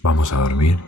¿Vamos a dormir?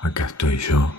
Acá estoy yo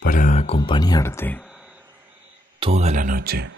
para acompañarte toda la noche,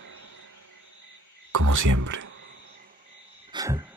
como siempre.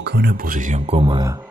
Busca una posición cómoda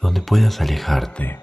donde puedas alejarte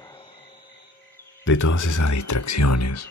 de todas esas distracciones,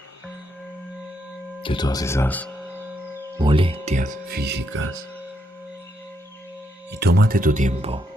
de todas esas molestias físicas y tómate tu tiempo.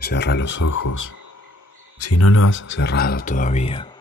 Cierra los ojos si no lo has cerrado todavía.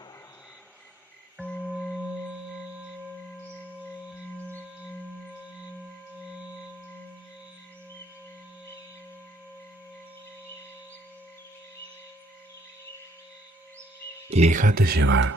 Y déjate llevar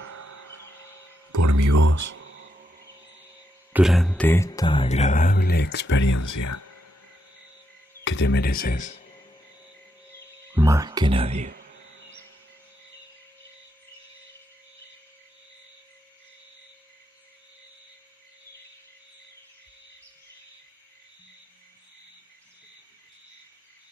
por mi voz durante esta agradable experiencia que te mereces más que nadie.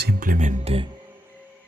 Simplemente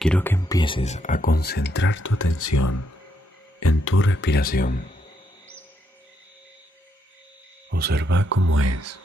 quiero que empieces a concentrar tu atención en tu respiración. Observa cómo es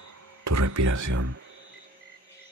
tu respiración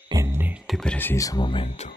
en este preciso momento.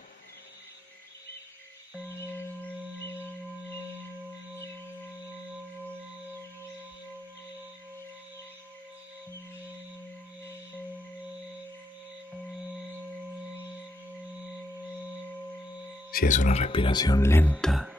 Si es una respiración lenta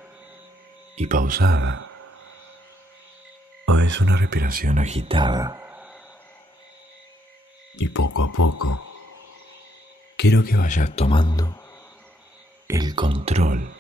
y pausada o es una respiración agitada. Y poco a poco quiero que vayas tomando el control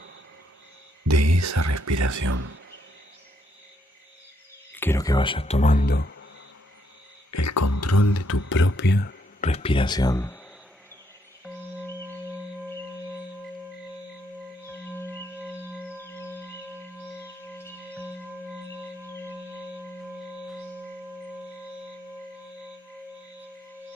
de esa respiración. Quiero que vayas tomando el control de tu propia respiración.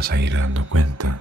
Vas a ir dando cuenta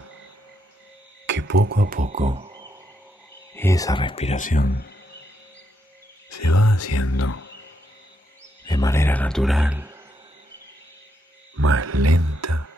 que poco a poco esa respiración se va haciendo de manera natural, más lenta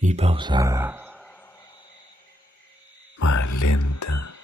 y pausada, más lenta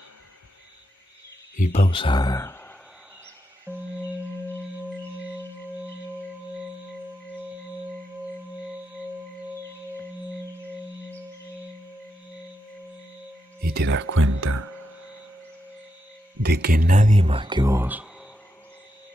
y pausada. Te das cuenta de que nadie más que vos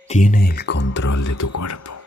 tiene el control de tu cuerpo.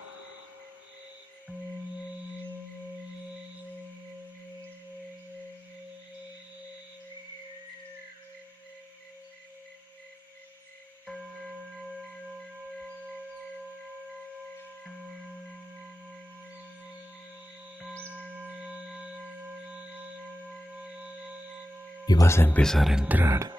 Vas a empezar a entrar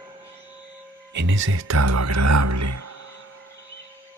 en ese estado agradable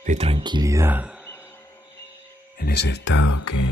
de tranquilidad, en ese estado que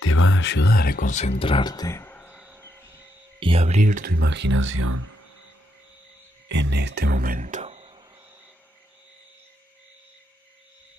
te va a ayudar a concentrarte y abrir tu imaginación en este momento.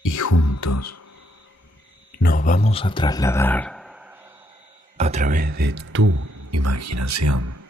Y juntos nos vamos a trasladar a través de tu imaginación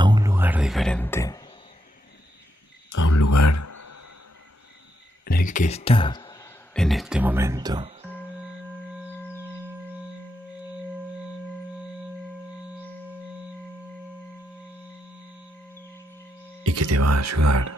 a un lugar diferente, a un lugar en el que estás en este momento. Y que te va a ayudar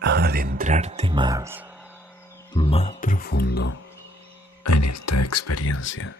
a adentrarte más, más profundo en esta experiencia.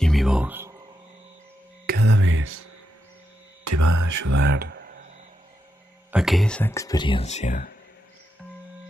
Y mi voz cada vez te va a ayudar a que esa experiencia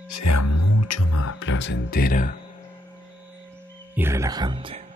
sea mucho más placentera y relajante.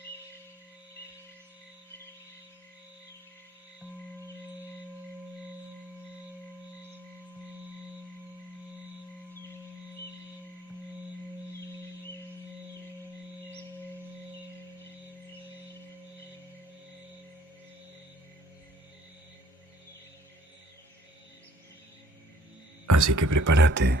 Así que prepárate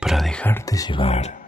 para dejarte llevar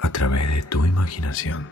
a través de tu imaginación.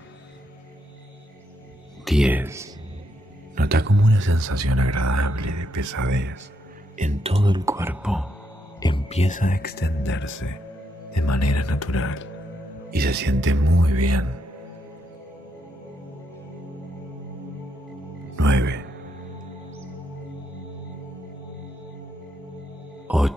10. Nota como una sensación agradable de pesadez en todo el cuerpo empieza a extenderse de manera natural y se siente muy bien.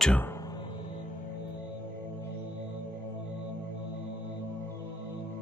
8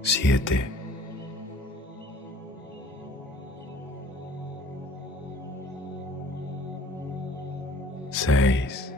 7 6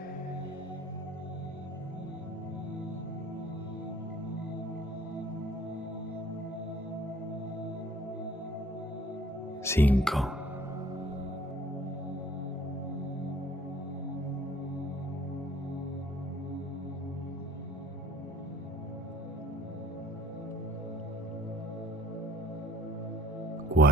5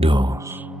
dos.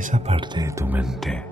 Esa parte de tu mente,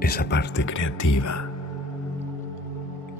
esa parte creativa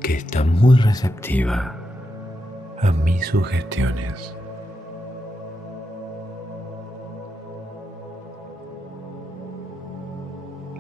que está muy receptiva a mis sugestiones.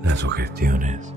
las sugestiones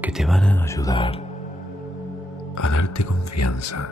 que te van a ayudar a darte confianza,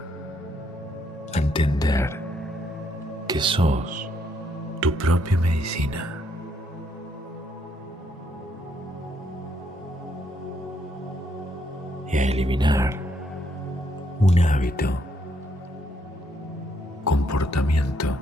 a entender que sos tu propia medicina. Y a eliminar un hábito, comportamiento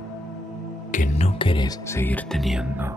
que no querés seguir teniendo.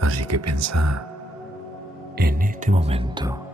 Así que pensá en este momento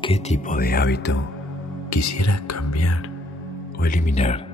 qué tipo de hábito quisieras cambiar o eliminar.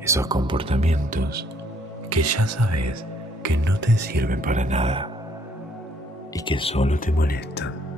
Esos comportamientos que ya sabes que no te sirven para nada y que solo te molestan.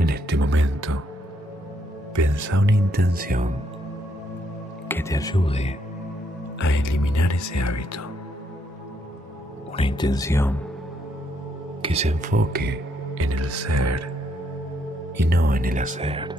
En este momento, pensa una intención que te ayude a eliminar ese hábito. Una intención que se enfoque en el ser y no en el hacer.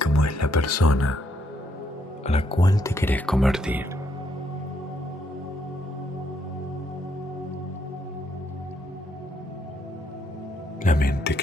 ¿Cómo es la persona a la cual te querés convertir?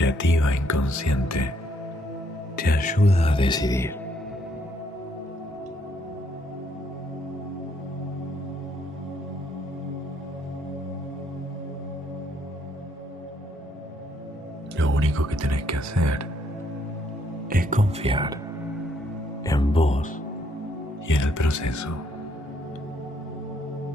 Creativa inconsciente te ayuda a decidir.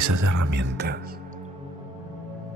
Esas herramientas,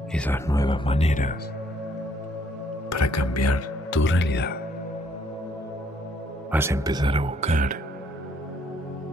esas nuevas maneras para cambiar tu realidad. Vas a empezar a buscar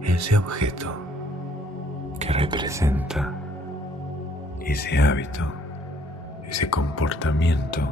ese objeto que representa ese hábito, ese comportamiento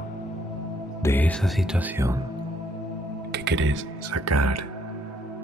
de esa situación que querés sacar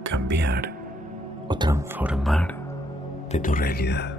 cambiar o transformar de tu realidad.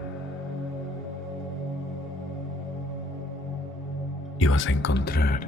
Y vas a encontrar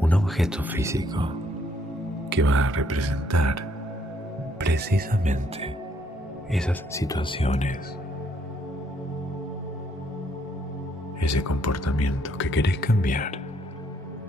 un objeto físico que va a representar precisamente esas situaciones, ese comportamiento que querés cambiar.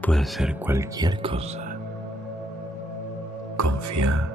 Puede ser cualquier cosa. Confía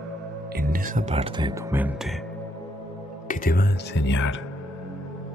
en esa parte de tu mente que te va a enseñar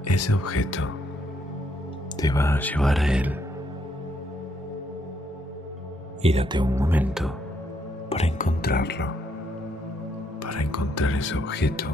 ese objeto, te va a llevar a él. Y date un momento para encontrarlo, para encontrar ese objeto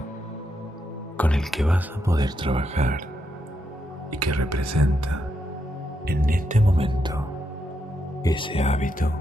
con el que vas a poder trabajar y que representa en este momento ese hábito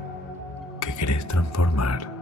que querés transformar.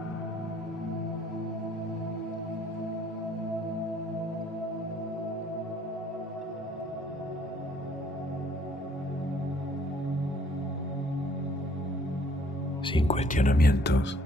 Sin cuestionamientos,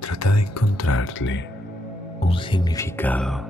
trata de encontrarle un significado,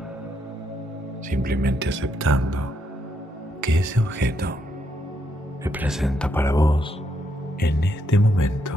simplemente aceptando que ese objeto representa para vos en este momento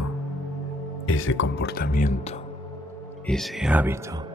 ese comportamiento, ese hábito,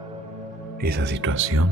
esa situación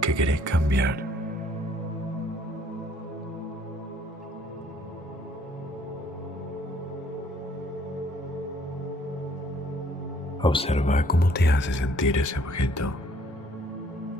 que querés cambiar. Observa cómo te hace sentir ese objeto,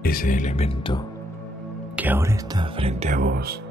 ese elemento que ahora está frente a vos.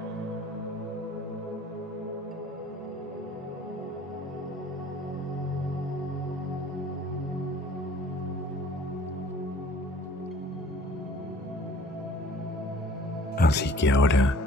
Así que ahora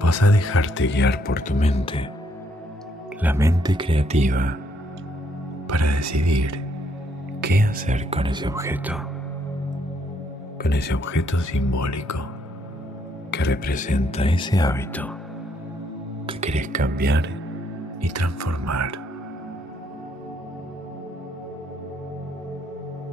vas a dejarte guiar por tu mente, la mente creativa, para decidir qué hacer con ese objeto, con ese objeto simbólico que representa ese hábito que quieres cambiar y transformar.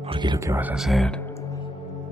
Porque lo que vas a hacer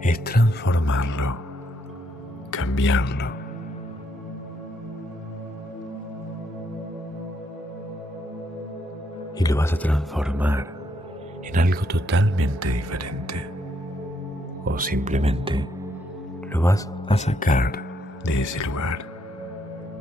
es transformarlo, cambiarlo. Y lo vas a transformar en algo totalmente diferente. O simplemente lo vas a sacar de ese lugar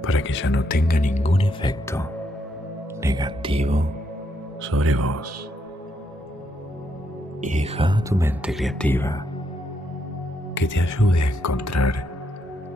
para que ya no tenga ningún efecto negativo sobre vos. Y deja a tu mente creativa que te ayude a encontrar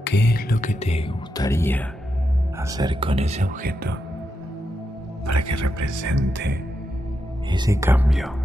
qué es lo que te gustaría hacer con ese objeto para que represente ese cambio.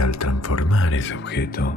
Al transformar ese objeto,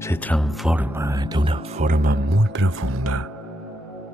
se transforma de una forma muy profunda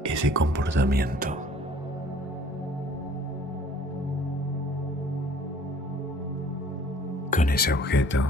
ese comportamiento. Con ese objeto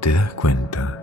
te das cuenta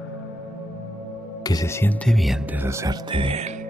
que se siente bien deshacerte de él,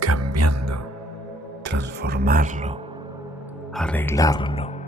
cambiando, transformarlo, arreglarlo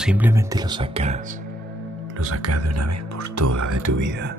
simplemente lo sacas, lo sacas de una vez por todas de tu vida.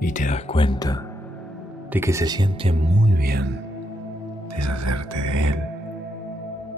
Y te das cuenta de que se siente muy bien deshacerte de él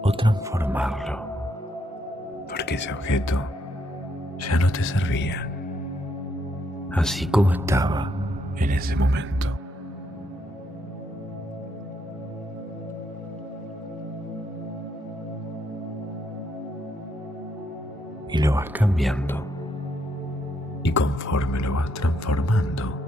o transformarlo, porque ese objeto ya no te servía, así como estaba en ese momento. Y lo vas cambiando. Y conforme lo vas transformando,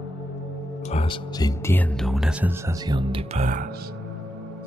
vas sintiendo una sensación de paz,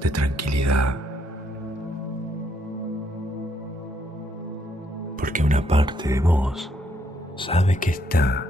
de tranquilidad. Porque una parte de vos sabe que está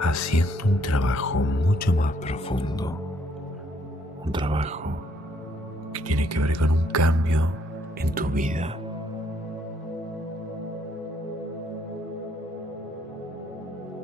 haciendo un trabajo mucho más profundo, un trabajo que tiene que ver con un cambio en tu vida.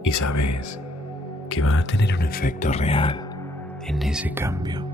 Y sabes que va a tener un efecto real en ese cambio.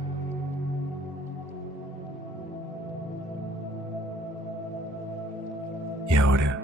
Y ahora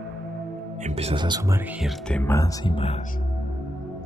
empiezas a sumergirte más y más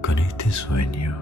con este sueño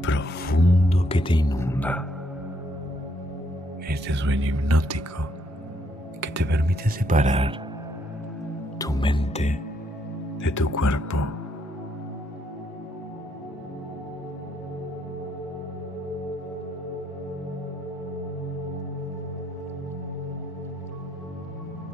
profundo que te inunda, este sueño hipnótico que te permite separar tu mente de tu cuerpo.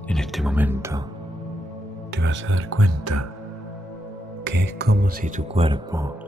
En este momento te vas a dar cuenta que es como si tu cuerpo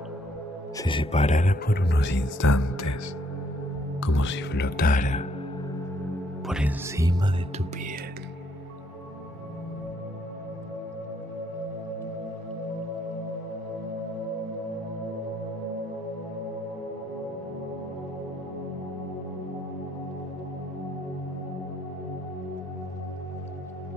se separara por unos instantes, como si flotara por encima de tu piel.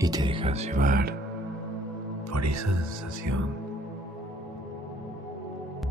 y te dejas llevar por esa sensación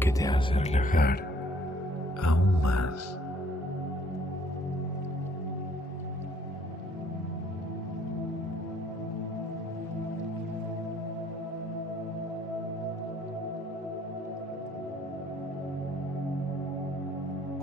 que te hace relajar aún más.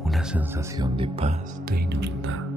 Una sensación de paz te inunda.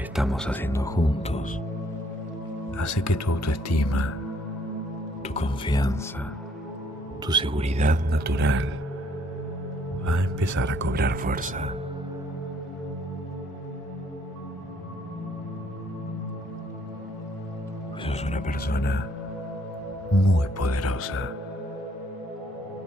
Estamos haciendo juntos hace que tu autoestima, tu confianza, tu seguridad natural va a empezar a cobrar fuerza. Sos una persona muy poderosa,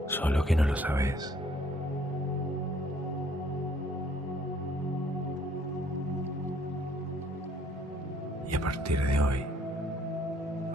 solo que no lo sabes.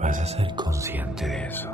Vas a ser consciente de eso.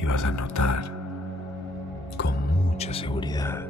Y vas a notar con mucha seguridad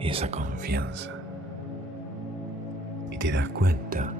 esa confianza. Y te das cuenta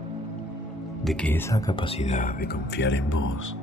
de que esa capacidad de confiar en vos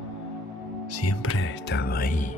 siempre ha estado ahí,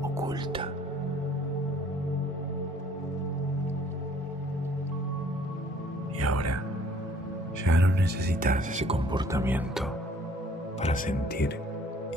oculta. Necesitas ese comportamiento para sentir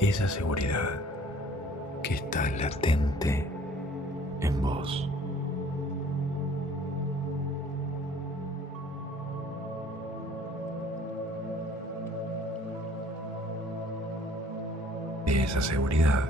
esa seguridad que está latente en vos. De esa seguridad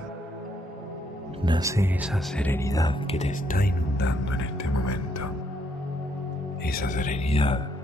nace esa serenidad que te está inundando en este momento. Esa serenidad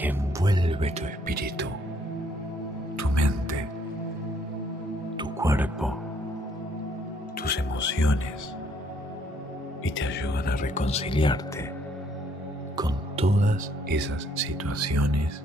que envuelve tu espíritu, tu mente, tu cuerpo, tus emociones y te ayudan a reconciliarte con todas esas situaciones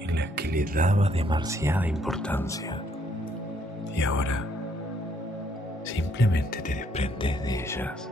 en las que le daba demasiada importancia. Y ahora simplemente te desprendes de ellas,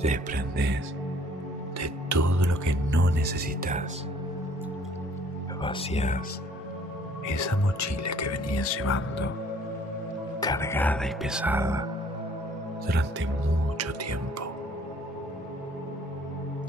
te desprendes de todo lo que no necesitas vacías esa mochila que venías llevando, cargada y pesada durante mucho tiempo.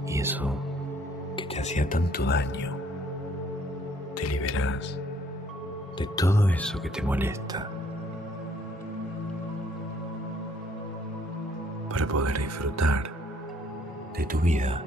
Y eso que te hacía tanto daño, te liberas de todo eso que te molesta para poder disfrutar de tu vida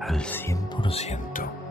al 100%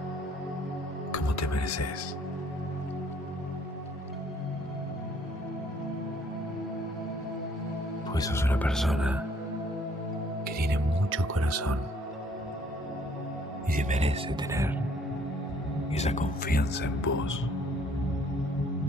como te mereces. Pues sos una persona que tiene mucho corazón y se merece tener esa confianza en vos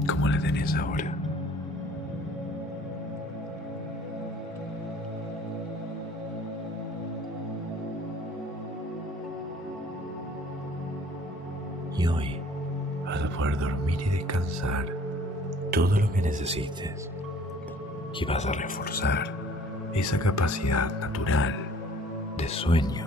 como la tenés ahora. Y vas a reforzar esa capacidad natural de sueño.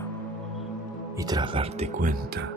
Y tras darte cuenta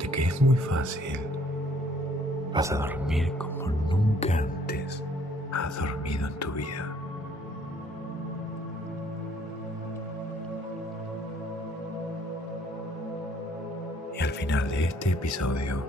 de que es muy fácil, vas a dormir como nunca antes has dormido en tu vida. Y al final de este episodio,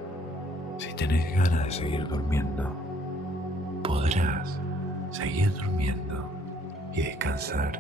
si tenés ganas de seguir durmiendo, durmiendo y descansar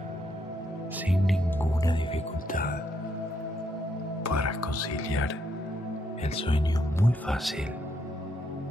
sin ninguna dificultad. Podrás conciliar el sueño muy fácil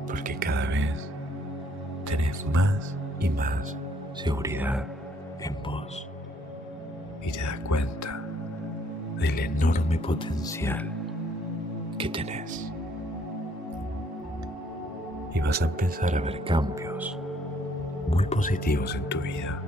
porque cada vez tenés más y más seguridad en vos y te das cuenta del enorme potencial que tenés. Y vas a empezar a ver cambios muy positivos en tu vida.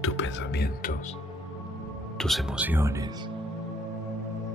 Tus pensamientos, tus emociones,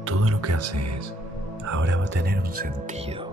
todo lo que haces ahora va a tener un sentido.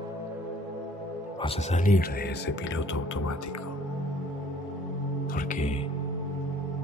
Vas a salir de ese piloto automático. Porque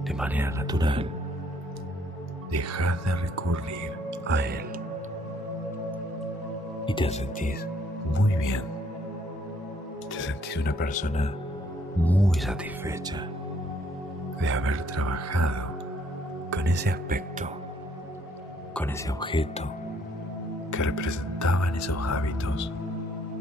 de manera natural dejas de recurrir a él y te sentís muy bien sentís una persona muy satisfecha de haber trabajado con ese aspecto, con ese objeto que representaban esos hábitos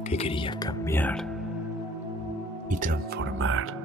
que querías cambiar y transformar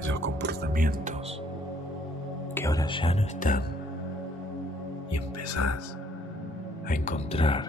esos comportamientos que ahora ya no están y empezás a encontrar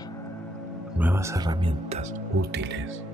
nuevas herramientas útiles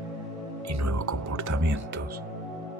y nuevos comportamientos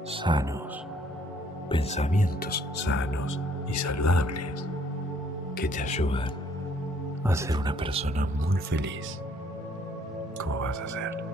sanos, pensamientos sanos y saludables que te ayudan a ser una persona muy feliz. ¿Cómo vas a ser?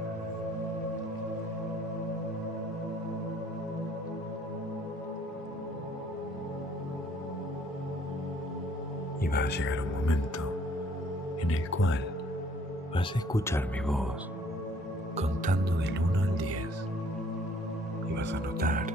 Y va a llegar un momento en el cual vas a escuchar mi voz contando del 1 al 10 y vas a notar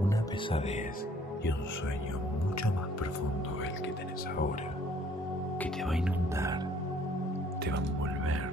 una pesadez y un sueño mucho más profundo el que tenés ahora, que te va a inundar, te va a envolver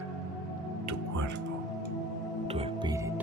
tu cuerpo, tu espíritu,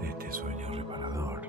este sueño reparador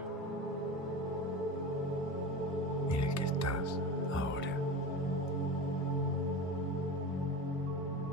en el que estás ahora.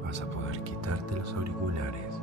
Vas a poder quitarte los auriculares